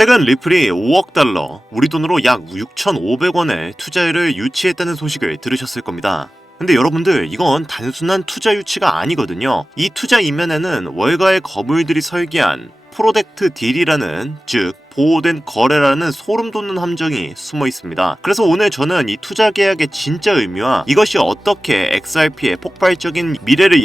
최근 리플이 5억 달러, 우리 돈으로 약 6,500원의 투자율을 유치했다는 소식을 들으셨을 겁니다. 근데 여러분들 이건 단순한 투자 유치가 아니거든요. 이 투자 이면에는 월가의 거물들이 설계한 프로젝트 딜이라는 즉 보호된 거래라는 소름 돋는 함정이 숨어 있습니다. 그래서 오늘 저는 이 투자 계약의 진짜 의미와 이것이 어떻게 XRP의 폭발적인 미래를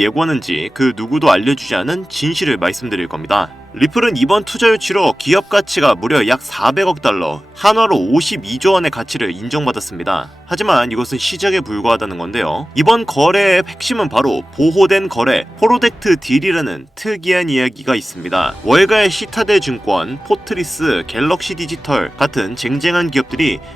예고하는지 그 누구도 알려주지 않은 진실을 말씀드릴 겁니다. 리플은 이번 투자 유치로 기업 가치가 무려 약 400억 달러, 한화로 52조 원의 가치를 인정받았습니다. 하지만 이것은 시작에 불과하다는 건데요. 이번 거래의 핵심은 바로 보호된 거래, 프로젝트 딜이라는 특이한 이야기가 있습니다. 월가의 시타델 증권, 포트리스, 갤럭시 디지털 같은 쟁쟁한 기업들이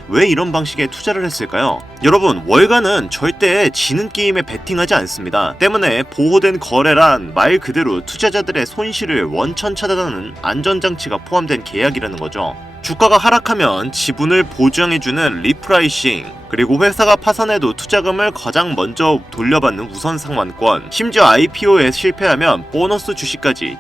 왜 이런 방식의 투자를 했을까요? 여러분, 월가는 절대 지는 게임에 베팅하지 않습니다. 때문에 보호된 거래란 말 그대로 투자자들의 손실을 원천 차단하는 안전장치가 포함된 계약이라는 거죠. 주가가 하락하면 지분을 보장해주는 리프라이싱, 그리고 회사가 파산해도 투자금을 가장 먼저 돌려받는 우선 상환권, 심지어 IPO에 실패하면 보너스 주식까지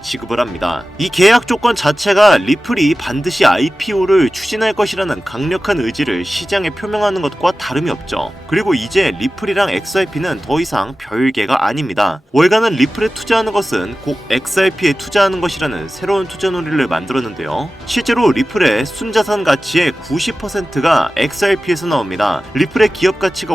지급을 합니다. 이 계약 조건 자체가 리플이 반드시 IPO를 추진할 것이라는 강력한 의지를 시장에 표명하는 것과 다름이 없죠. 그리고 이제 리플이랑 XRP는 더 이상 별개가 아닙니다. 월간은 리플에 투자하는 것은 곧 XRP에 투자하는 것이라는 새로운 투자 논리를 만들었는데요. 실제로 리플의 순자산 가치의 90%가 XRP에서 나옵니다. 리플의 기업 가치가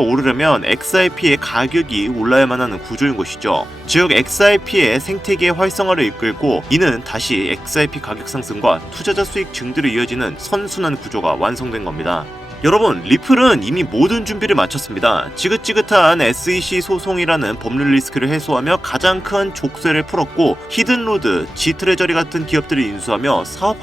오르려면 XRP의 가격이 올라야만 하는 구조인 것이죠. 즉 XRP의 생태계의 활성화를 이끌고 이는 다시 XRP 가격 상승과 투자자 수익 증대로 이어지는 선순환 구조가 완성된 겁니다. 여러분, 리플은 이미 모든 준비를 마쳤습니다. 지긋지긋한 SEC 소송이라는 법률 리스크를 해소하며 가장 큰 족쇄를 풀었고 히든로드, 지트레저리 같은 기업들을 인수하며 사업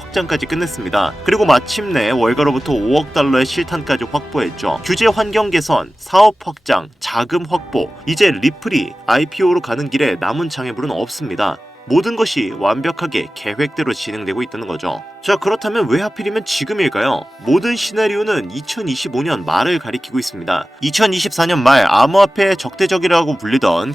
확장까지 끝냈습니다. 그리고 마침내 월가로부터 5억 달러의 실탄까지 확보했죠. 규제 환경 개선, 사업 확장, 자금 확보. 이제 리플이 IPO로 가는 길에 남은 장애물은 없습니다. 모든 것이 완벽하게 계획대로 진행되고 있다는 거죠. 자, 그렇다면 왜 하필이면 지금일까요? 모든 시나리오는 2025년 말을 가리키고 있습니다. 2024년 말 암호화폐 적대적이라고 불리던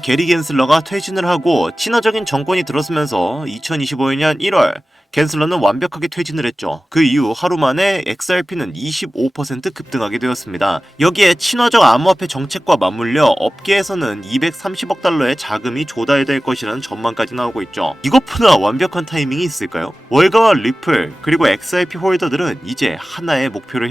게리 겐슬러가 퇴진을 하고 친화적인 정권이 들어서면서 2025년 1월 겐슬러는 완벽하게 퇴진을 했죠. 그 이후 하루 만에 XRP는 25% 급등하게 되었습니다. 여기에 친화적 암호화폐 정책과 맞물려 업계에서는 230억 달러의 자금이 조달될 것이라는 전망까지 나오고 있죠. 이것보다 완벽한 타이밍이 있을까요? 월가와 리플 그리고 XRP 홀더들은 이제 하나의 목표를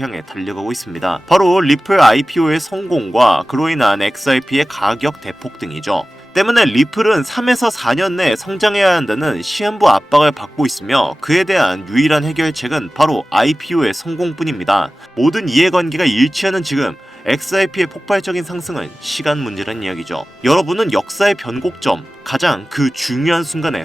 향해 달려가고 있습니다. 바로 리플 IPO의 성공과 그로 인한 XRP의 가격 대폭 등이죠. 때문에 리플은 3에서 4년 내에 성장해야 한다는 시한부 압박을 받고 있으며 그에 대한 유일한 해결책은 바로 IPO의 성공뿐입니다. 모든 이해관계가 일치하는 지금 XRP의 폭발적인 상승은 시간 문제란 이야기죠. 여러분은 역사의 변곡점, 가장 그 중요한 순간에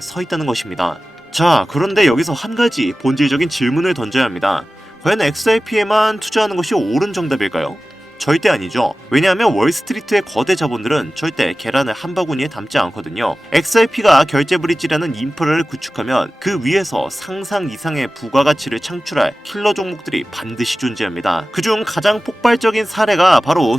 서 있다는 것입니다. 자, 그런데 여기서 한 가지 본질적인 질문을 던져야 합니다. 과연 XRP에만 투자하는 것이 옳은 정답일까요? 절대 아니죠. 왜냐하면 월스트리트의 거대 자본들은 절대 계란을 한 바구니에 담지 않거든요. XRP가 결제 브릿지라는 인프라를 구축하면 그 위에서 상상 이상의 부가가치를 창출할 킬러 종목들이 반드시 존재합니다. 그중 가장 폭발적인 사례가 바로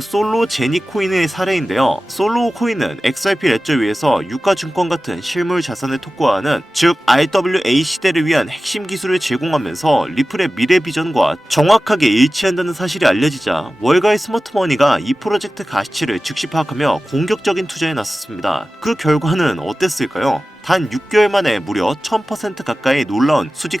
솔로 제니 코인의 사례인데요. 솔로 코인은 XRP 레저 위에서 유가증권 같은 실물 자산을 토구하는 즉 RWA 시대를 위한 핵심 기술을 제공하면서 리플의 미래 비전과 정확하게 일치한다는 사실이 알려지자 월가의 스마트머니가 이 프로젝트 가치를 즉시 파악하며 공격적인 투자에 나섰습니다. 그 결과는 어땠을까요? 단 6개월 만에 무려 1000% 가까이 놀라운 수직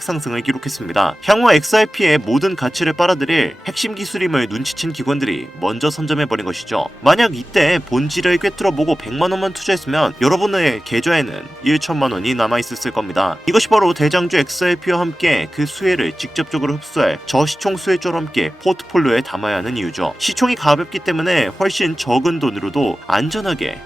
상승을 기록했습니다. 향후 XRP의 모든 가치를 빨아들일 핵심 기술임을 눈치챈 기관들이 먼저 선점해버린 것이죠. 만약 이때 본질을 꿰뚫어보고 100만원만 투자했으면 여러분의 계좌에는 1천만원이 남아있었을 겁니다. 이것이 바로 대장주 XRP와 함께 그 수혜를 직접적으로 흡수할 저시총 수혜조와 함께 포트폴리오에 담아야 하는 이유죠. 시총이 가볍기 때문에 훨씬 적은 돈으로도 안전하게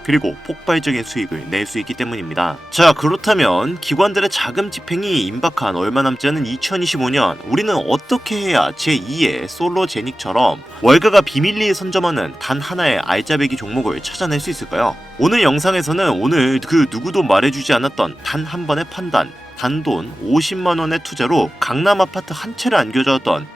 그리고 폭발적인 수익을 낼 수 있기 때문입니다. 자, 그렇다면 기관들의 자금 집행이 임박한 얼마 남지 않은 2025년 우리는 어떻게 해야 제2의 솔로 제닉처럼 월가가 비밀리에 선점하는 단 하나의 알짜배기 종목을 찾아낼 수 있을까요? 오늘 영상에서는 오늘 그 누구도 말해주지 않았던 단 한 번의 판단 단돈 50만 원의 투자로 강남 아파트 한 채를 안겨줬던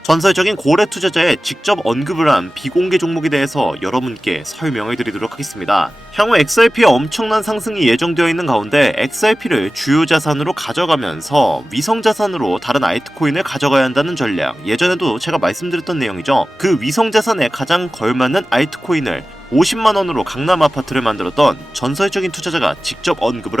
전설적인 고래 투자자의 직접 언급을 한 비공개 종목에 대해서 여러분께 설명을 드리도록 하겠습니다. 향후 XRP의 엄청난 상승이 예정되어 있는 가운데 XRP를 주요 자산으로 가져가면서 위성 자산으로 다른 알트코인을 가져가야 한다는 전략. 예전에도 제가 말씀드렸던 내용이죠. 그 위성 자산에 가장 걸맞는 알트코인을 50만 원으로 강남 아파트를 만들었던 전설적인 투자자가 직접 언급을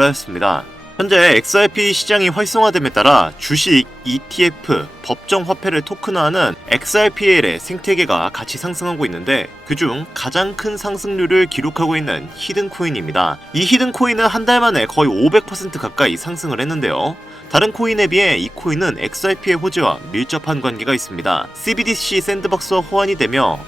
하였습니다. 현재 XRP 시장이 활성화됨에 따라 주식, ETF, 법정 화폐를 토큰화하는 XRPL의 생태계가 같이 상승하고 있는데 그중 가장 큰 상승률을 기록하고 있는 히든코인입니다. 이 히든코인은 한 달 만에 거의 500% 가까이 상승을 했는데요. 다른 코인에 비해 이 코인은 XRP의 호재와 밀접한 관계가 있습니다. CBDC 샌드박스와 호환이 되며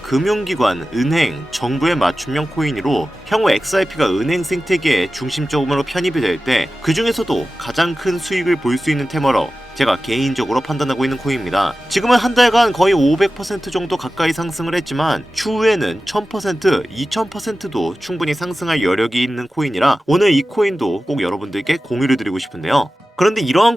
금융기관, 은행, 정부의 맞춤형 코인으로 향후 XRP가 은행 생태계의 중심적으로 편입이 될 때 그 중에서도 가장 큰 수익을 볼 수 있는 테마로 제가 개인적으로 판단하고 있는 코인입니다. 지금은 한 달간 거의 500% 정도 가까이 상승을 했지만 추후에는 1000%, 2000%도 충분히 상승할 여력이 있는 코인이라 오늘 이 코인도 꼭 여러분들께 공유를 드리고 싶은데요. 그런데 이러한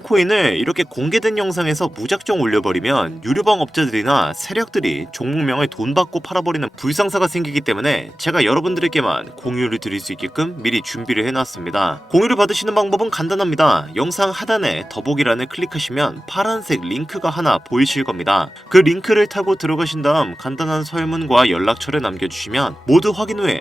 코인을 이렇게 공개된 영상에서 무작정 올려버리면 유료방 업자들이나 세력들이 종목명을 돈 받고 팔아버리는 불상사가 생기기 때문에 제가 여러분들에게만 공유를 드릴 수 있게끔 미리 준비를 해놨습니다. 공유를 받으시는 방법은 간단합니다. 영상 하단에 더보기란을 클릭하시면 파란색 링크가 하나 보이실 겁니다. 그 링크를 타고 들어가신 다음 간단한 설문과 연락처를 남겨주시면 모두 확인 후에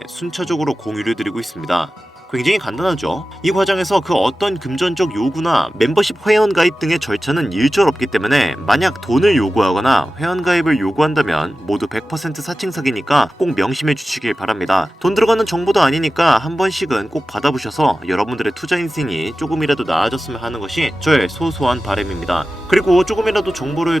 순차적으로 공유를 드리고 있습니다. 굉장히 간단하죠. 이 과정에서 그 어떤 금전적 요구나 멤버십 회원 가입 등의 절차는 일절 없기 때문에 만약 돈을 요구하거나 회원 가입을 요구한다면 모두 100% 사칭 사기니까 꼭 명심해 주시길 바랍니다. 돈 들어가는 정보도 아니니까 한 번씩은 꼭 받아보셔서 여러분들의 투자 인생이 조금이라도 나아졌으면 하는 것이 저의 소소한 바람입니다. 그리고 조금이라도 정보를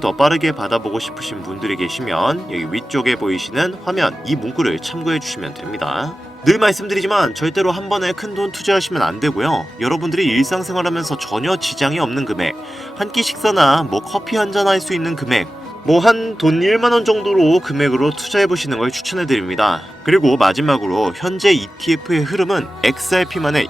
더 빠르게 받아보고 싶으신 분들이 계시면 여기 위쪽에 보이시는 화면 이 문구를 참고해 주시면 됩니다. 늘 말씀드리지만 절대로 한 번에 큰 돈 투자하시면 안 되고요. 여러분들이 일상생활하면서 전혀 지장이 없는 금액, 한 끼 식사나 뭐 커피 한 잔 할 수 있는 금액, 뭐 한 돈 1만 원 정도로 금액으로 투자해 보시는 걸 추천해 드립니다. 그리고 마지막으로 현재 ETF의 흐름은 XRP만의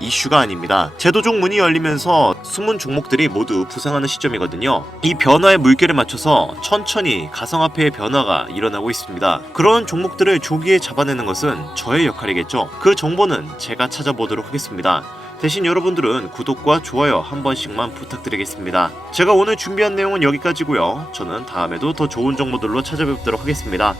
이슈가 아닙니다. 제도종 문이 열리면서 숨은 종목들이 모두 부상하는 시점이거든요. 이 변화의 물결에 맞춰서 천천히 가상화폐의 변화가 일어나고 있습니다. 그런 종목들을 조기에 잡아내는 것은 저의 역할이겠죠. 그 정보는 제가 찾아보도록 하겠습니다. 대신 여러분들은 구독과 좋아요 한 번씩만 부탁드리겠습니다. 제가 오늘 준비한 내용은 여기까지고요. 저는 다음에도 더 좋은 정보들로 찾아뵙도록 하겠습니다.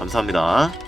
감사합니다.